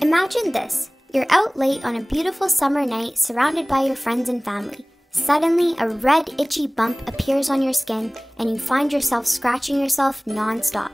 Imagine this you're out late on a beautiful summer night surrounded by your friends and family. Suddenly, a red, itchy bump appears on your skin, and you find yourself scratching yourself non stop.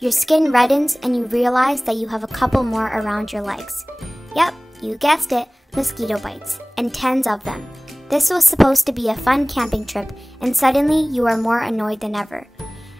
Your skin reddens, and you realize that you have a couple more around your legs. Yep, you guessed it mosquito bites, and tens of them. This was supposed to be a fun camping trip, and suddenly you are more annoyed than ever.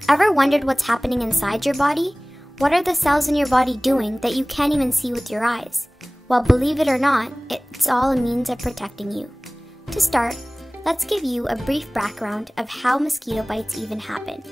Ever wondered what's happening inside your body? What are the cells in your body doing that you can't even see with your eyes? Well, believe it or not, it's all a means of protecting you. To start, let's give you a brief background of how mosquito bites even happen.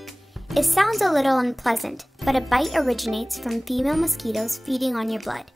It sounds a little unpleasant, but a bite originates from female mosquitoes feeding on your blood.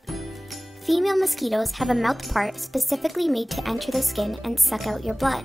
Female mosquitoes have a mouth part specifically made to enter the skin and suck out your blood.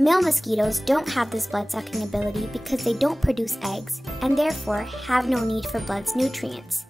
Male mosquitoes don't have this blood sucking ability because they don't produce eggs and therefore have no need for blood's nutrients.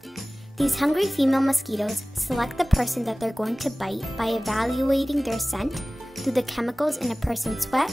These hungry female mosquitoes select the person that they're going to bite by evaluating their scent through the chemicals in a person's sweat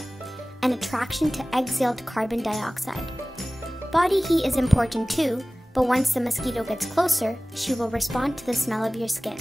and attraction to exhaled carbon dioxide. Body heat is important too, but once the mosquito gets closer, she will respond to the smell of your skin.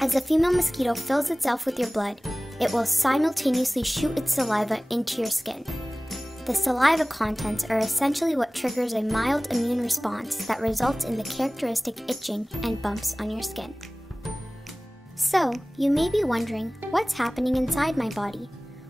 As the female mosquito fills itself with your blood, it will simultaneously shoot its saliva into your skin. The saliva contents are essentially what triggers a mild immune response that results in the characteristic itching and bumps on your skin. So, you may be wondering, what's happening inside my body?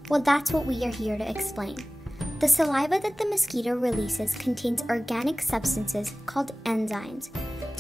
Well, that's what we are here to explain. The saliva that the mosquito releases contains organic substances called enzymes.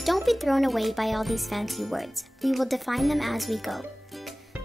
Don't be thrown away by all these fancy words. We will define them as we go.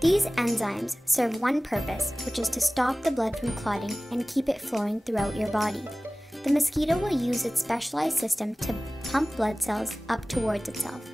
These enzymes serve one purpose, which is to stop the blood from clotting and keep it flowing throughout your body. The mosquito will use its specialized system to pump blood cells up towards itself.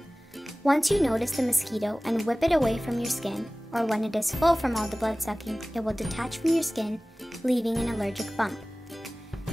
Once you notice the mosquito and whip it away from your skin, or when it is full from all the blood sucking, it will detach from your skin, leaving an allergic bump.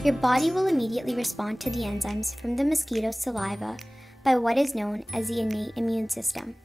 Your body will immediately respond to the enzymes from the mosquito's saliva by what is known as the innate immune system.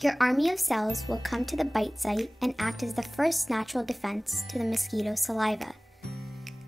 Your army of cells will come to the bite site and act as the first natural defense to the mosquito saliva.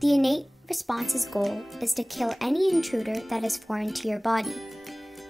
The innate response's goal is to kill any intruder that is foreign to your body.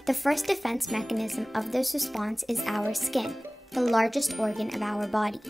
The first defense mechanism of this response is our skin, the largest organ of our body.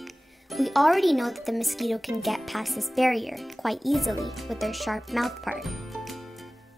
We already know that the mosquito can get past this barrier quite easily with their sharp mouth part.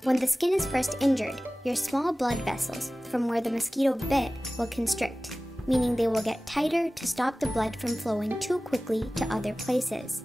When the skin is first injured, your small blood vessels from where the mosquito bit will constrict meaning they will get tighter to stop the blood from flowing too quickly to other places.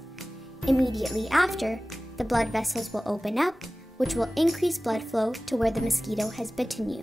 Immediately after, the blood vessels will open up, which will increase blood flow to where the mosquito has bitten you.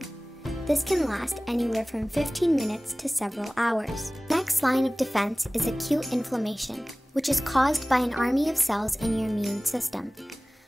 This can last anywhere from 15 minutes to several hours. Next line of defense is acute inflammation, which is caused by an army of cells in your immune system.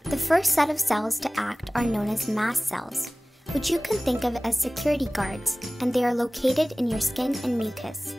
The first set of cells to act are known as mast cells which you can think of as security guards, and they are located in your skin and mucus.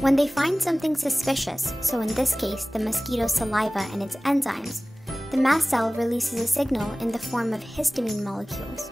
When they find something suspicious, so in this case the mosquito saliva and its enzymes, the mast cell releases a signal in the form of histamine molecules.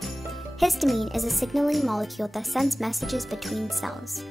Histamine is a signaling molecule that sends messages between cells.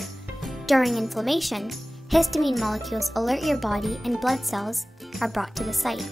During inflammation, histamine molecules alert your body and blood cells are brought to the site.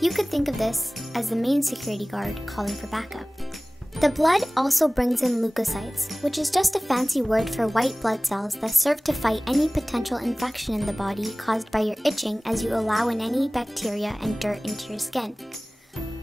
You could think of this as the main security guard calling for backup. The blood also brings in leukocytes, which is just a fancy word for white blood cells that serve to fight any potential infection in the body caused by your itching as you allow in any bacteria and dirt into your skin.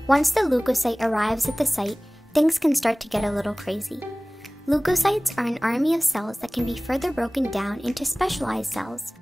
Once the leukocyte arrives at the site, things can start to get a little crazy. Leukocytes are an army of cells that can be further broken down into specialized cells.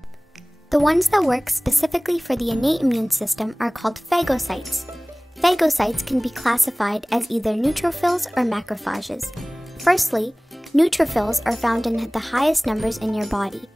The ones that work specifically for the innate immune system are called phagocytes, Phagocytes can be classified as either neutrophils or macrophages. Firstly, neutrophils are found in the highest numbers in your body.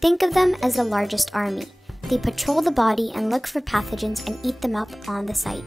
Think of them as the largest army. They patrol the body and look for pathogens and eat them up on the site.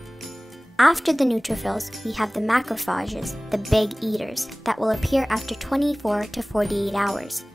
After the neutrophils, we have the macrophages, the big eaters, that will appear after 24 to 48 hours.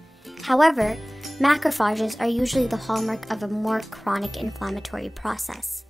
However, macrophages are usually the hallmark of a more chronic inflammatory process.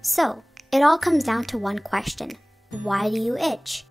So, it all comes down to one question why do you itch?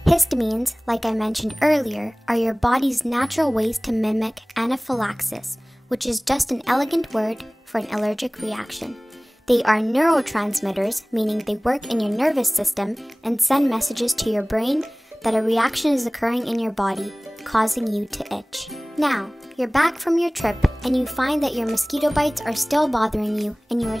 Histamines, like I mentioned earlier, are your body's natural ways to mimic anaphylaxis, which is just an elegant word for an allergic reaction. They are neurotransmitters, meaning they work in your nervous system and send messages to your brain that a reaction is occurring in your body, causing you to itch. Now, you're back from your trip and you find that your mosquito bites are still bothering you and you are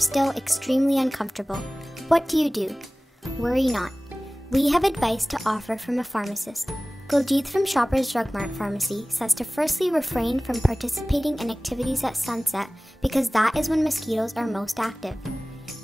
still extremely uncomfortable. What do you do? Worry not. We have advice to offer from a pharmacist. Kuljeet from Shoppers Drug Mart Pharmacy says to firstly refrain from participating in activities at sunset because that is when mosquitoes are most active.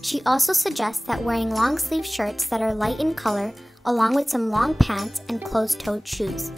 She also suggests that wearing long sleeve shirts that are light in color, along with some long pants and closed toed shoes.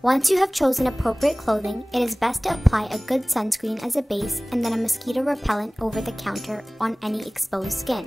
Once you have chosen appropriate clothing, it is best to apply a good sunscreen as a base and then a mosquito repellent over the counter on any exposed skin.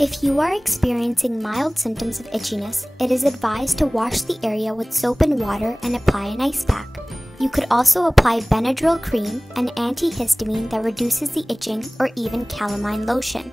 If you are experiencing mild symptoms of itchiness, it is advised to wash the area with soap and water and apply an ice pack. You could also apply Benadryl cream, an antihistamine that reduces the itching, or even calamine lotion.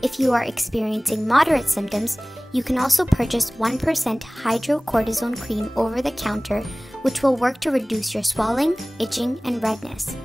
If you are experiencing moderate symptoms, you can also purchase 1% hydrocortisone cream over the counter, which will work to reduce your swelling, itching, and redness.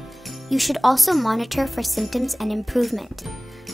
You should also monitor for symptoms and improvement.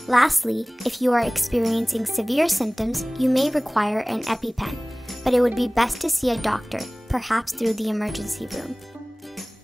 Lastly, if you are experiencing severe symptoms, you may require an EpiPen, but it would be best to see a doctor, perhaps through the emergency room.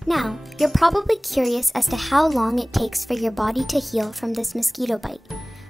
Now, you're probably curious as to how long it takes for your body to heal from this mosquito bite.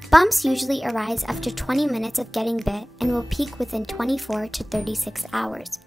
Bumps usually arise after 20 minutes of getting bit and will peak within 24 to 36 hours.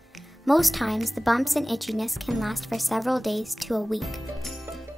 Most times, the bumps and itchiness can last for several days to a week.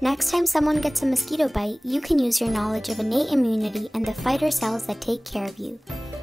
Next time someone gets a mosquito bite, you can use your knowledge of innate immunity and the fighter cells that take care of you.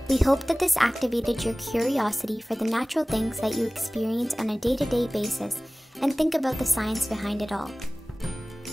We hope that this activated your curiosity for the natural things that you experience on a day to day basis and think about the science behind it all.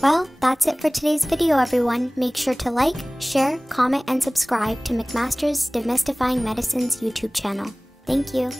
Well, that's it for today's video, everyone. Make sure to like, share, comment, and subscribe to McMaster's Demystifying Medicines YouTube channel. Thank you.